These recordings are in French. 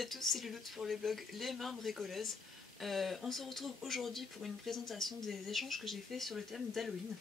à tous, c'est Luloute pour les blogs Les Mains Bricoleuses. Euh, on se retrouve aujourd'hui pour une présentation des échanges que j'ai fait sur le thème d'Halloween.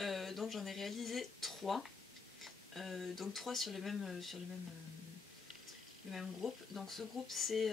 Euh, donc j'en ai réalisé trois. Euh, donc trois sur le même, sur le même, le même groupe. Donc ce groupe c'est...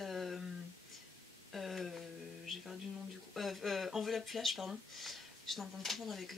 j'ai perdu le nom du groupe. enveloppe Flash, pardon. J'étais en train de confondre avec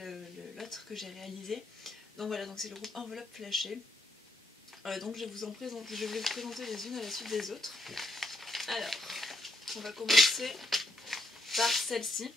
l'autre que j'ai réalisé. Donc voilà, donc c'est le groupe Enveloppe Flashée. Euh, donc je vous en présenter, je vais vous présenter les unes à la suite des autres. Alors, on va commencer par celle-ci.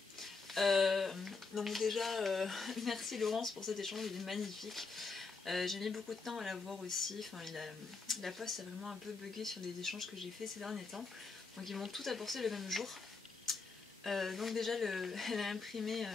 Euh, donc déjà, euh, merci Laurence pour cet échange, il est magnifique. j'ai mis beaucoup de temps à la voir aussi, enfin, la poste a vraiment un peu bugué sur les échanges que j'ai fait ces derniers temps. Donc ils m'ont tout apporté le même jour. donc déjà, elle a imprimé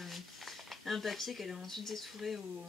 un papier qu'elle a ensuite détouré au,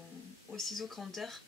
au ciseau cranteur.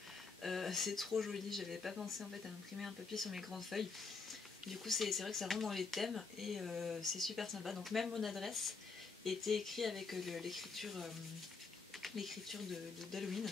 Euh, c'est trop joli, j'avais pas pensé en fait à imprimer un papier sur mes grandes feuilles. Du coup c'est vrai que ça rentre dans les thèmes et euh, c'est super sympa. Donc même mon adresse était écrite avec euh, l'écriture d'Halloween.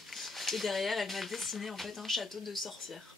et derrière elle m'a dessiné en fait un château de sorcière.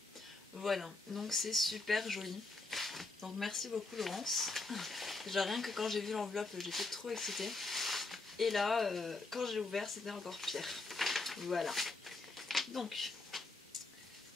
Voilà, donc c'est super joli. Donc merci beaucoup Laurence. Déjà rien que quand j'ai vu l'enveloppe j'étais trop excitée. Et là, quand j'ai ouvert, c'était encore pire. Voilà. Donc,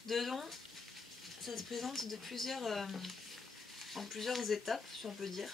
Dedans, ça se présente euh, en plusieurs étapes, si on peut dire.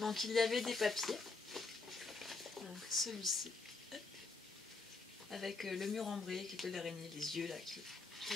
Donc il y avait des papiers. Donc celui-ci. Avec euh, le mur embrayé qui était l'araignée, les yeux là qui,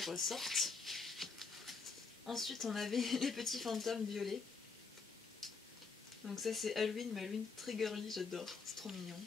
ressortent. Ensuite on avait les petits fantômes violets. Donc ça c'est Halloween, mais Halloween très girly, j'adore, c'est trop mignon.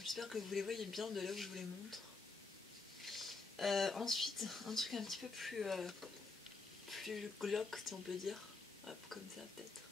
J'espère que vous les voyez bien de là où je vous les montre. Euh, ensuite, un truc un petit peu plus, euh, plus glauque, si on peut dire. Hop, comme ça peut-être.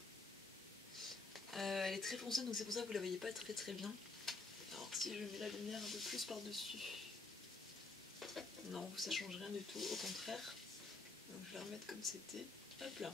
Euh, elle est très foncée, donc c'est pour ça que vous la voyez pas très très bien. Alors si je mets la lumière un peu plus par-dessus. Non, ça change rien du tout, au contraire. Donc je vais la remettre comme c'était. Hop là.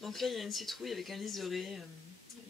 Donc là il y a une citrouille avec un liseré.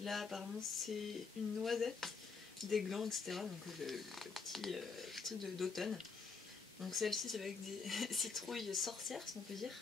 Là apparemment c'est une noisette, des glands, etc. Donc le, petit truc d'automne. Donc celle-ci c'est avec des citrouilles sorcières si on peut dire.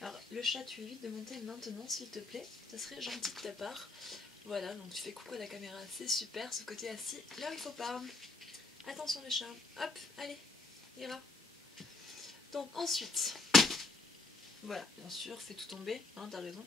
Alors le chat tu évites de monter maintenant s'il te plaît, ça serait gentil de ta part. Voilà donc tu fais coucou à la caméra, c'est super ce côté assis, là il faut pas. Attention le chat, hop, allez, ira. Donc ensuite, voilà bien sûr fais tout tomber, hein, t'as raison.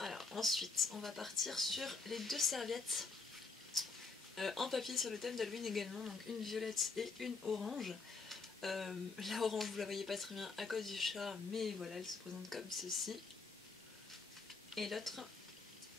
Alors ensuite on va partir sur les deux serviettes euh, en papier sur le thème d'Halloween également, donc une violette et une orange. Euh, la orange, vous la voyez pas très bien à cause du chat, mais voilà, elle se présente comme ceci. Et l'autre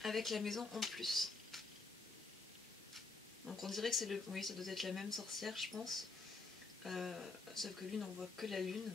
avec la maison en plus. Donc on dirait que c'est le... Oui, ça doit être la même sorcière, je pense. Euh, sauf que lui, on voit que la lune.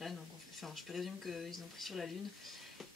Là, non, enfin, je présume qu'ils ont pris sur la lune.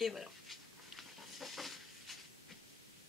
Et voilà.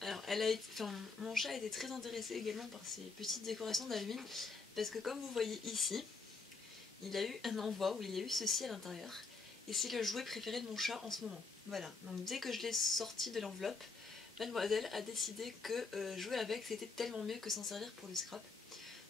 Alors, elle a été... mon chat été très intéressé également par ces petites décorations d'Halloween. Parce que comme vous voyez ici, il a eu un envoi où il y a eu ceci à l'intérieur. Et c'est le jouet préféré de mon chat en ce moment. Voilà, donc dès que je l'ai sorti de l'enveloppe, mademoiselle a décidé que euh, jouer avec c'était tellement mieux que s'en servir pour le scrap.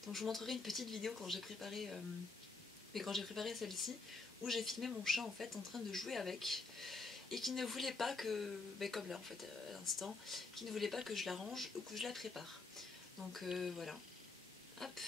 Donc je vous montrerai une petite vidéo quand j'ai préparé, euh, préparé celle-ci, où j'ai filmé mon chat en fait en train de jouer avec et qui ne voulait pas que, ben, comme là en fait à l'instant, qui ne voulait pas que je la range ou que je la prépare. Donc euh, voilà. Hop,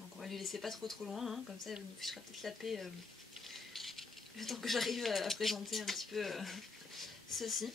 donc on va lui laisser pas trop trop loin, hein, comme ça elle nous fichera peut-être la paix euh, le temps que j'arrive à, présenter un petit peu euh, ceci.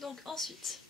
Donc ensuite,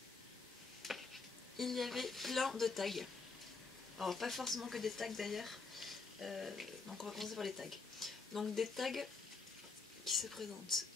il y avait plein de tags. Alors pas forcément que des tags d'ailleurs. Euh, donc on va commencer par les tags. Donc des tags qui se présentent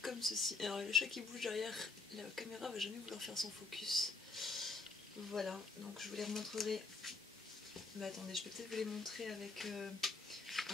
comme ceci. Alors le chat qui bouge derrière, la caméra va jamais vouloir faire son focus. Voilà, donc je vous les remontrerai mais attendez, je peux peut-être vous les montrer avec euh,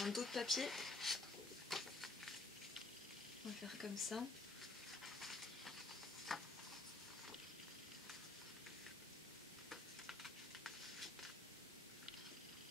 un dos de papier. On va faire comme ça.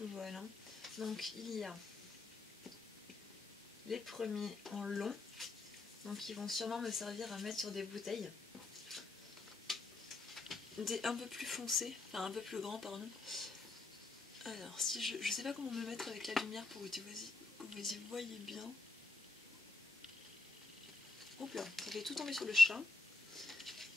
Voilà. Donc il y a les premiers en long. Donc ils vont sûrement me servir à mettre sur des bouteilles. Des un peu plus foncés, enfin un peu plus grands pardon. Alors, si je, je sais pas comment me mettre avec la lumière pour que vous y, voyez bien. Oups là, ça fait tout tomber sur le chat.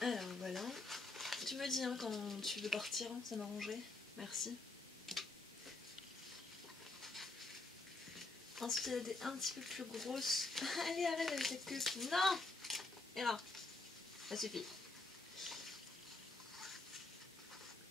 Alors voilà. Tu me dis hein, quand tu veux partir, ça m'arrangerait. Merci. Ensuite, a des un petit peu plus grosses. Allez, arrête avec cette queue. Non Era, ça suffit.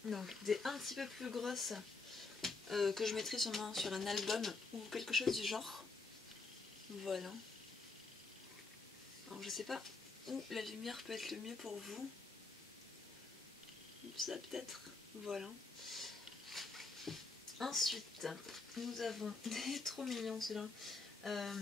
Donc, des un petit peu plus grosses euh, que je mettrai sûrement sur un album ou quelque chose du genre. Voilà. Alors, je sais pas où la lumière peut être le mieux pour vous. Ça peut-être. Voilà. Ensuite, nous avons des trop mignons ceux-là. Euh,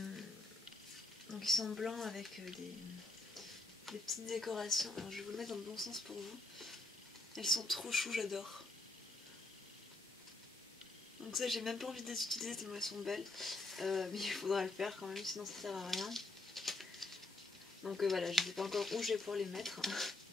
donc ils sont blancs avec euh, des, petites décorations. Alors je vais vous le mettre dans le bon sens pour vous. Elles sont trop chou, j'adore. Donc ça j'ai même pas envie de les utiliser tellement elles sont belles. Euh, mais il faudra le faire quand même, sinon ça sert à rien. Donc voilà, je sais pas encore où je vais pouvoir les mettre.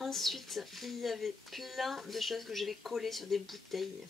Ensuite, il y avait plein de choses que je vais coller sur des bouteilles.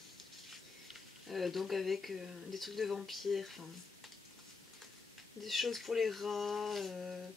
Euh, donc avec euh, des trucs de vampires, des choses pour les rats, euh,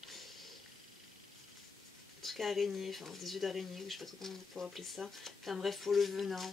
trucs à araignées, enfin des yeux d'araignée, je sais pas trop comment on pourrait appeler ça. Enfin bref, pour le venin,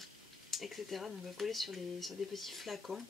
etc. Donc on va coller sur, les, sur des petits flacons.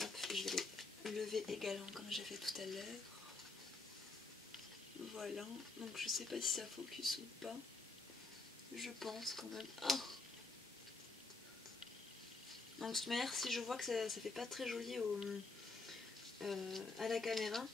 Hop, je vais les lever également comme j'ai fait tout à l'heure. Voilà, donc je sais pas si ça focus ou pas. Je pense quand même. Oh donc de toute manière, si je vois que ça, ça fait pas très joli au, euh, à la caméra,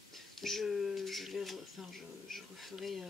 je, je, les enfin, je, referai... Euh,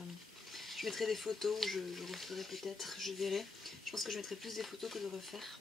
je mettrai des photos, je, referai peut-être, je verrai. Je pense que je mettrai plus des photos que de refaire.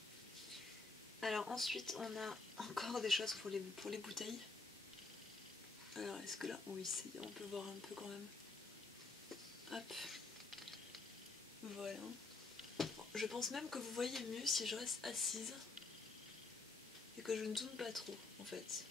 Alors ensuite, on a encore des choses pour les, pour les bouteilles. Alors est-ce que là, oui, on peut voir un peu quand même. Hop. Voilà. Je pense même que vous voyez mieux si je reste assise et que je ne tourne pas trop en fait.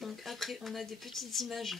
Donc après on a des petites images,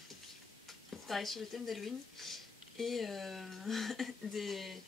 pareil sur le thème d'Halloween, et euh, des,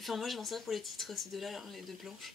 Enfin moi je m'en sers pour les titres, ces deux là, les deux blanches.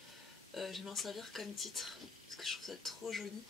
Euh, je vais m'en servir comme titre, parce que je trouve ça trop joli.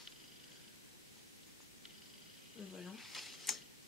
Voilà.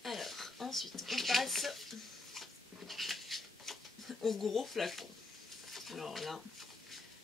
Alors, ensuite, on passe au gros flacon. Alors là,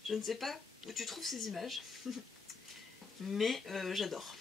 je ne sais pas où tu trouves ces images, mais euh, j'adore.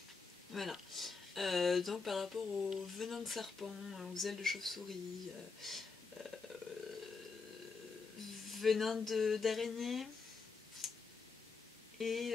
Voilà. Euh, donc par rapport au venin de serpent, aux ailes de chauve-souris, euh, venin d'araignée, et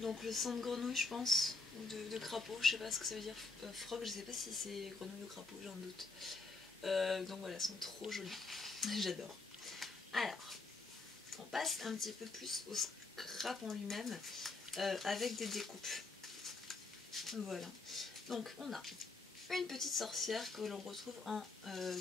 donc le sang de grenouille je pense, de, crapaud, je sais pas ce que ça veut dire, euh, frog, je sais pas si c'est grenouille ou crapaud, j'en doute. Euh, donc voilà, elles sont trop jolies, j'adore. Alors, on passe un petit peu plus au scrap en lui-même, euh, avec des découpes. Voilà, donc on a une petite sorcière que l'on retrouve en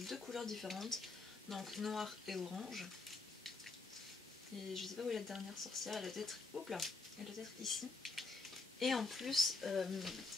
deux couleurs différentes, donc noir et orange. Et je sais pas où est la dernière sorcière, elle doit être, là, elle doit être ici. Et en plus, euh,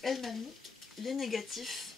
elle m'a mis les négatifs.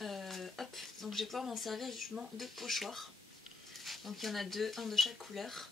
Euh, hop, donc je vais pouvoir m'en servir justement de pochoir. Donc il y en a deux, un de chaque couleur.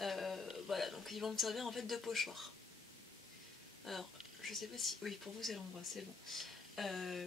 Euh, voilà, donc ils vont me servir en fait de pochoir. Je sais pas si... Oui, pour vous c'est l'endroit, c'est bon.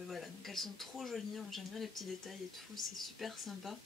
voilà, donc elles sont trop jolies, hein. j'aime bien les petits détails et tout, c'est super sympa.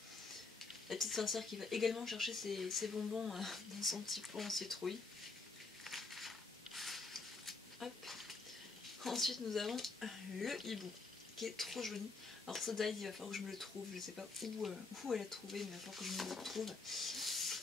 La petite sorcière qui va également chercher ses, bonbons dans son petit pot en citrouille. Ensuite nous avons le hibou qui est trop joli. Alors ce die il va falloir que je me le trouve, je sais pas où, euh, où elle a trouvé mais il va falloir que je me le trouve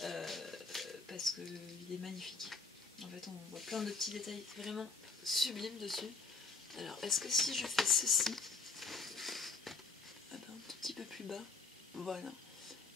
euh, parce qu'il est magnifique. En fait on voit plein de petits détails vraiment sublimes dessus. Alors est-ce que si je fais ceci, un tout petit peu plus bas, voilà,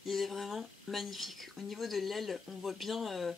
il est vraiment magnifique. Au niveau de l'aile on voit bien euh,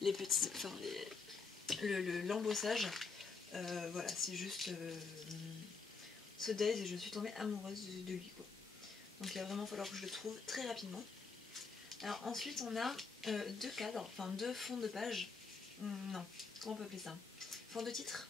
les petits, enfin l'embossage. Euh, voilà, c'est juste euh, ce Days et je suis tombée amoureuse de, lui. Donc il va vraiment falloir que je le trouve très rapidement. Alors ensuite on a deux cadres, enfin deux fonds de page. Hmm, non, comment on peut appeler ça? Fond de titre?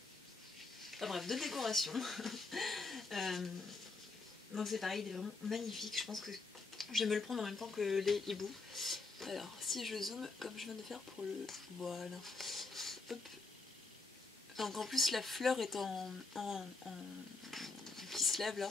Enfin bref, deux décorations. donc c'est pareil, il est vraiment magnifique. Je pense que je vais me le prendre en même temps que les hiboux. Alors si je zoome comme je viens de faire pour le... Voilà. Donc en plus la fleur est en, qui se lève là.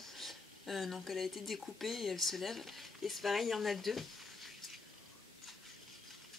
Euh, donc elle a été découpée et elle se lève. Et c'est pareil, il y en a deux.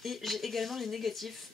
Et j'ai également les négatifs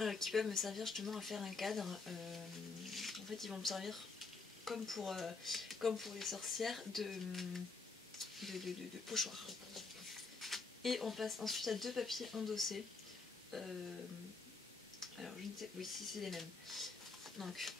euh, qui peuvent me servir justement à faire un cadre. Euh, en fait ils vont me servir comme pour, comme pour les sorcières de, de, pochoir. Et on passe ensuite à deux papiers endossés. alors je ne sais, oui si c'est les mêmes. Donc,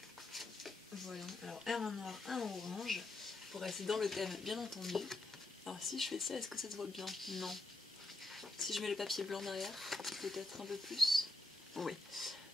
voilà. Alors, un en noir, un en orange. Pour rester dans le thème, bien entendu. Alors, si je fais ça, est-ce que ça se voit bien? Non. Si je mets le papier blanc derrière, peut-être un peu plus. Oui.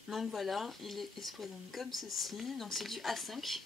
Donc voilà, il est, il se présente comme ceci. Donc c'est du A5.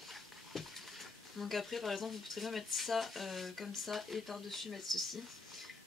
Donc après, par exemple, vous pouvez bien mettre ça euh, comme ça et par-dessus mettre ceci.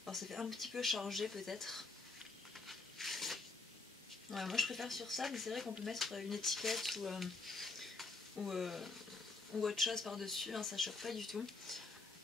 Alors ça fait un petit peu chargé peut-être. Ouais, moi je préfère sur ça, mais c'est vrai qu'on peut mettre une étiquette ou, euh, euh, ou, autre chose par-dessus, hein, ça choque pas du tout.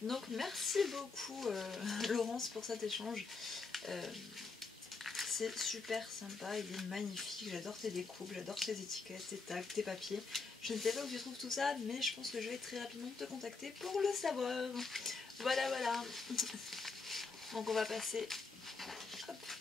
Donc merci beaucoup Laurence pour cet échange. Super sympa, il est magnifique, j'adore tes découpes, j'adore tes étiquettes, tes tags, tes papiers. Je ne sais pas où tu trouves tout ça, mais je pense que je vais très rapidement te contacter pour le savoir. Voilà, voilà. Donc on va passer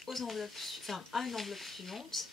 aux enveloppes, enfin à une enveloppe suivante.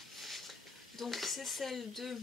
Donc c'est celle de,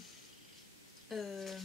euh,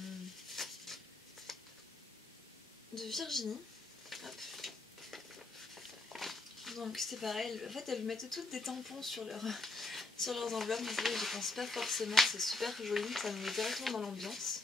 de Virginie. Donc c'est pareil, en fait elles mettent toutes des tampons sur, sur leurs enveloppes, mais je pense pas forcément, c'est super joli, ça me met directement dans l'ambiance.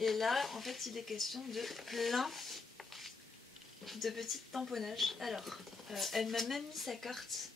Et là en fait il est question de plein de petits tamponnages. Alors, euh, elle m'a même mis sa carte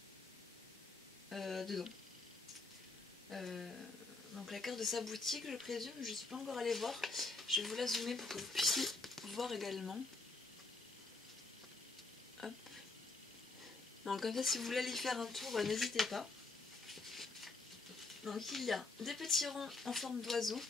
euh, dedans. Euh, donc la carte de sa boutique, je présume, je ne suis pas encore allée voir. Je vais vous la zoomer pour que vous puissiez voir également. Hop. Donc comme ça, si vous voulez aller faire un tour, n'hésitez pas. Donc il y a des petits ronds en forme d'oiseau.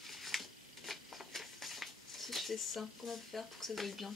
Si je ça, comment on peut faire pour que ça se bien?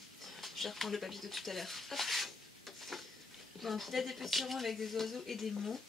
Je vais reprendre le papier de tout à l'heure. Donc il y a des petits ronds avec des oiseaux et des mots.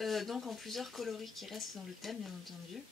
Euh, donc en plusieurs coloris qui restent dans le thème bien entendu.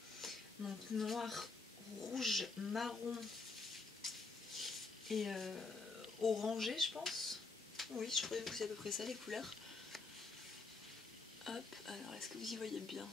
Donc noir, rouge, marron et euh, orangé je pense. Oui je crois que c'est à peu près ça les couleurs. Hop, alors est-ce que vous y voyez bien?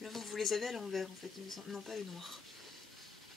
Là vous, vous les avez à l'envers en fait, non pas le noir.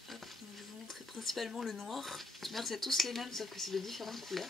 Hop, je vais vous montrer principalement le noir. C'est tous les mêmes sauf que c'est de différentes couleurs.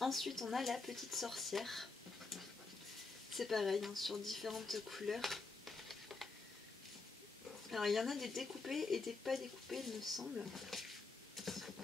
Ensuite on a la petite sorcière. C'est pareil, hein, sur différentes couleurs. Alors il y en a des découpés et des pas découpés il me semble.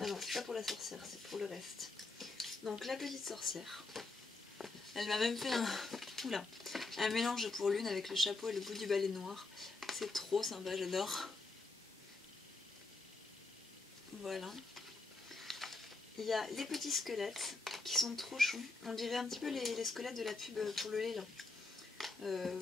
Ah non, c'est pas pour la sorcière, c'est pour le reste. Donc la petite sorcière. Elle m'a même fait un, un mélange pour l'une avec le chapeau et le bout du balai noir. C'est trop sympa, j'adore. Voilà. Il y a les petits squelettes qui sont trop chauds. On dirait un petit peu les, squelettes de la pub pour le lait là.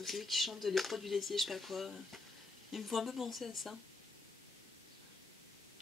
Celui qui chante les produits laitiers, je sais pas quoi. Il me faut un peu penser à ça.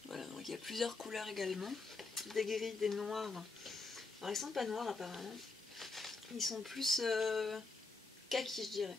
Voilà, donc il y a plusieurs couleurs également. Des gris, des noirs. Alors ils sont pas noirs apparemment. Ils sont plus euh, kaki je dirais.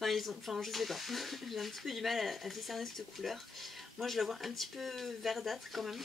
Enfin ils ont. Enfin je sais pas. J'ai un petit peu du mal à, discerner cette couleur. Moi je la vois un petit peu verdâtre quand même.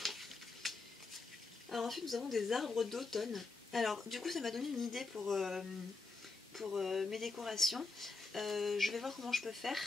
Alors ensuite nous avons des arbres d'automne. Alors du coup ça m'a donné une idée pour, euh, pour euh, mes décorations. Je vais voir comment je peux faire.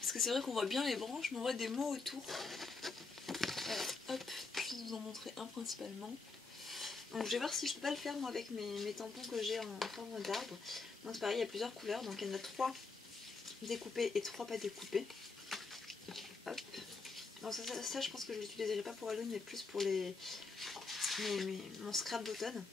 Parce que c'est vrai qu'on voit bien les branches, mais on voit des mots autour. hop, je vais vous en montrer un principalement. Donc je vais voir si je peux pas le faire moi avec mes, tampons que j'ai en forme d'arbre. Donc c'est pareil, il y a plusieurs couleurs, donc il y en a trois découpés et trois pas découpés. Hop. ça, je pense que je ne l'utiliserai pas pour Halloween, mais plus pour les, mon scrap d'automne.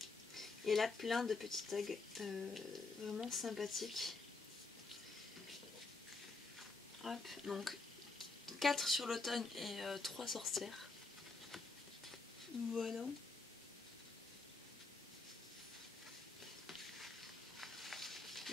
Et là, plein de petits tags euh, vraiment sympathiques. Hop, donc 4 sur l'automne et 3 euh, sorcières. Voilà.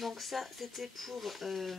Donc ça, c'était pour euh,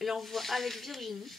l'envoi avec Virginie.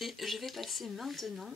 Et je vais passer maintenant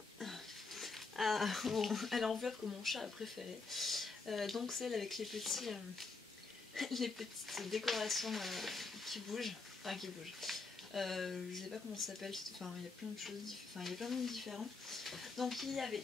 à, l'enveloppe que mon chat a préférée. Euh, donc celle avec les euh, les petites décorations qui bougent. Enfin, qui bouge. Euh, je sais pas comment ça s'appelle, enfin il y a plein de choses, enfin il y a plein de différents. Donc il y avait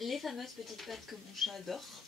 les fameuses petites pattes que mon chat adore.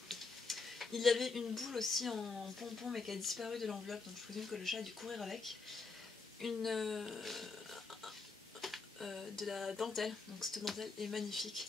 Il y avait une boule aussi en pompon mais qui a disparu de l'enveloppe, donc je présume que le chat a dû courir avec. Une euh, euh, de la dentelle, donc cette dentelle est magnifique.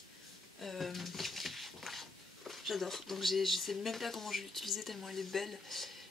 J'adore, donc je sais même pas comment je vais l'utiliser tellement elle est belle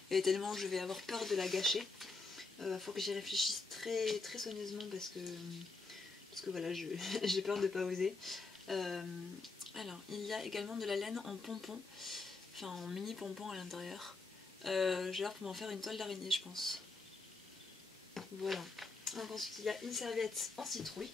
et tellement je vais avoir peur de la gâcher. Il euh, faut que j'y réfléchisse très, très soigneusement parce que, parce que voilà, j'ai peur de pas oser. Euh, alors, il y a également de la laine en pompon, enfin en mini pompon à l'intérieur. Euh, J'ai l'air pour m'en faire une toile d'araignée, je pense. Voilà. Donc ensuite, il y a une serviette en citrouille.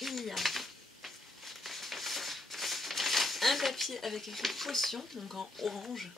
Il y a un papier avec écrit potion, donc en orange.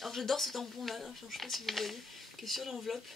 Alors j'adore ce tampon là, enfin, je sais pas si vous voyez, qui est sur l'enveloppe.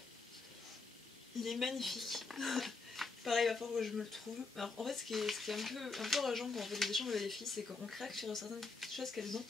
Il est magnifique. Pareil, il va falloir que je me le trouve. Alors en fait, ce qui est, ce qui est un, peu, un peu rageant quand on fait des échanges avec les filles, c'est qu'on craque sur certaines choses qu'elles ont.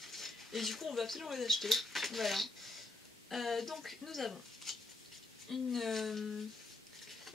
Et du coup, on veut absolument les acheter. Voilà. Euh, donc, nous avons une, euh,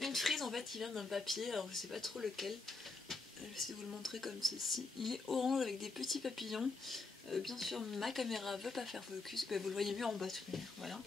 une frise en fait qui vient d'un papier. Alors, je sais pas trop lequel. Je vais vous le montrer comme ceci. Il est orange avec des petits papillons. Euh, bien sûr, ma caméra veut pas faire focus, mais vous le voyez mieux en bas manière, voilà.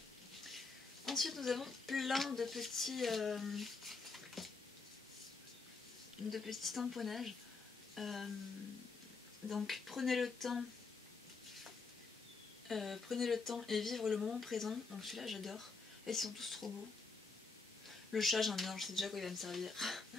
Ensuite, nous avons plein de petits, euh, de petits tamponnages. Euh, donc, prenez le temps, prenez le temps et vivre le moment présent. Donc celui-là, j'adore. Ils sont tous trop beaux. Le chat, j'en ai je sais déjà quoi il va me servir.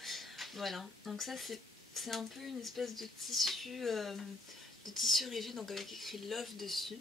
voilà. Donc ça, c'est un peu une espèce de tissu de tissu rigide, donc avec écrit Love dessus.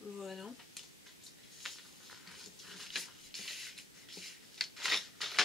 Voilà.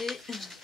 Et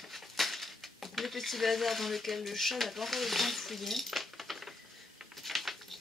le petit bazar dans lequel le chat n'a pas encore le temps de fouiller.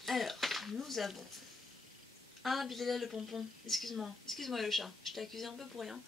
Alors, nous avons... Ah, là le pompon. Excuse-moi. Excuse-moi le chat. Je t'ai accusé un peu pour rien.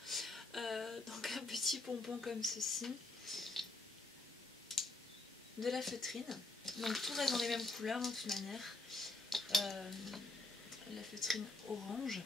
Euh, donc un petit pompon comme ceci. De la feutrine. Donc tout reste dans les mêmes couleurs hein, de toute manière. Euh, la feutrine orange.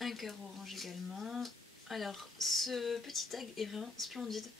Un cœur orange également. Alors ce petit tag est vraiment splendide.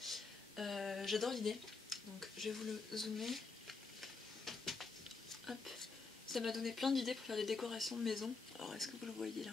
Euh, j'adore l'idée. Donc je vais vous le zoomer. Hop. Ça m'a donné plein d'idées pour faire des décorations de maison. Alors est-ce que vous le voyez là?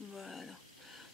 Voilà.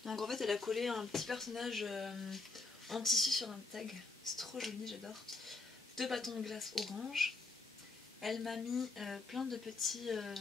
Donc en fait elle a collé un petit personnage euh, en tissu sur un tag. C'est trop joli, j'adore. Deux bâtons de glace orange. Elle m'a mis euh, plein de petits... Euh,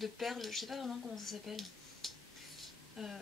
de perles, je sais pas vraiment comment ça s'appelle. Euh,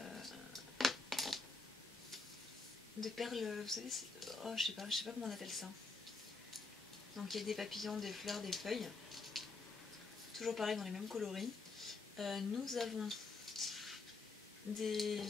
de perles, vous savez, oh je sais pas, je sais pas comment on appelle ça. Donc il y a des papillons, des fleurs, des feuilles. Toujours pareil dans les mêmes coloris. nous avons des,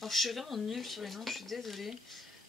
alors je suis vraiment nulle sur les noms, je suis désolée.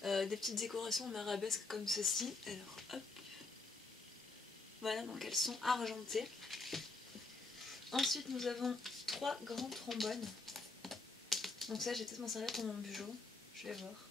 Euh, des petites décorations en arabesque comme ceci. Alors hop. Voilà, donc elles sont argentées. Ensuite nous avons trois grands trombones. Donc ça j'ai peut-être m'en servir pour mon bureau. Je vais voir.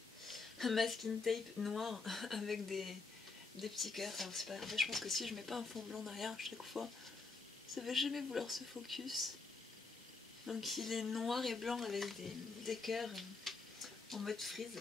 Un masking tape noir avec des, des petits cœurs. Alors c'est pas grave, je pense que si je mets pas un fond blanc derrière à chaque fois, ça va jamais vouloir se focus. Donc il est noir et blanc avec des, cœurs en mode frise.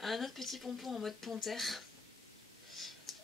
Un autre petit pompon en mode panthère.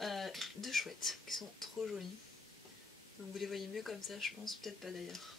Euh, deux chouettes qui sont trop jolies. Donc vous les voyez mieux comme ça, je pense. Peut-être pas d'ailleurs.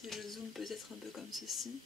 Si je zoome peut-être un peu comme ceci.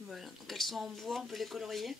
Voilà, donc elles sont en bois, on peut les colorier.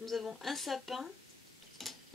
Nous avons un sapin,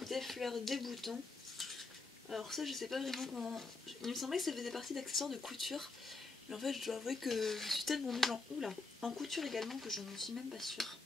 des fleurs, des boutons. Alors ça je sais pas vraiment comment... Il me semblait que ça faisait partie d'accessoires de couture. Mais en fait, je dois avouer que je suis tellement nulle en, Oula, en couture également que je ne suis même pas sûre.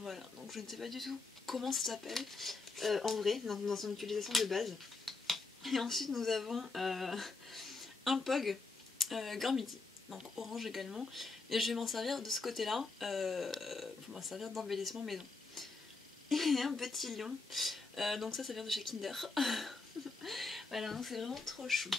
Voilà, donc je ne sais pas du tout comment ça s'appelle euh, en vrai, dans, son utilisation de base. Et ensuite, nous avons euh, un POG euh, Midi, donc orange également. Et je vais m'en servir de ce côté-là pour m'en servir d'embellissement maison. Et un petit lion euh, donc ça, ça vient de chez Kinder. voilà, donc c'est vraiment trop chou.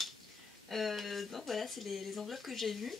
Euh, donc voilà, c'est les, enveloppes que j'ai vues.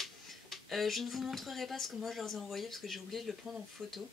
Euh, je ne vous montrerai pas ce que moi je leur ai envoyé parce que j'ai oublié de le prendre en photo.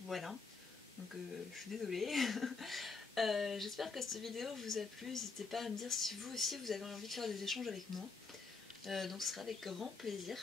Voilà. Donc euh, je suis désolée. Euh, j'espère que cette vidéo vous a plu. N'hésitez pas à me dire si vous aussi vous avez envie de faire des échanges avec moi. donc ce sera avec grand plaisir.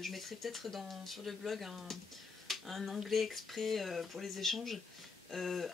je mettrai peut-être sur le blog un, un onglet exprès pour les échanges.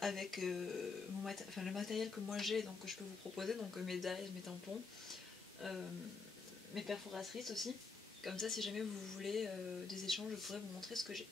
avec le matériel que moi j'ai, donc que je peux vous proposer, donc mes dies, mes tampons, mes perforatrices aussi. Comme ça, si jamais vous voulez euh, des échanges, je pourrais vous montrer ce que j'ai.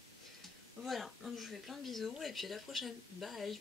Voilà, donc je vous fais plein de bisous et puis à la prochaine. Bye